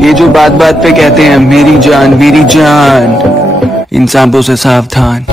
ये जो बात बात पे कहते हैं, मेरी जान मेरी जान। इन सांपों से सावधान।